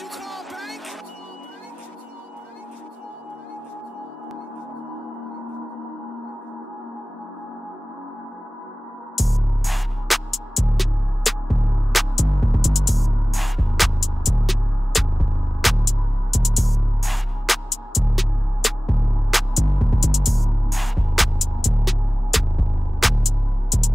you call bank?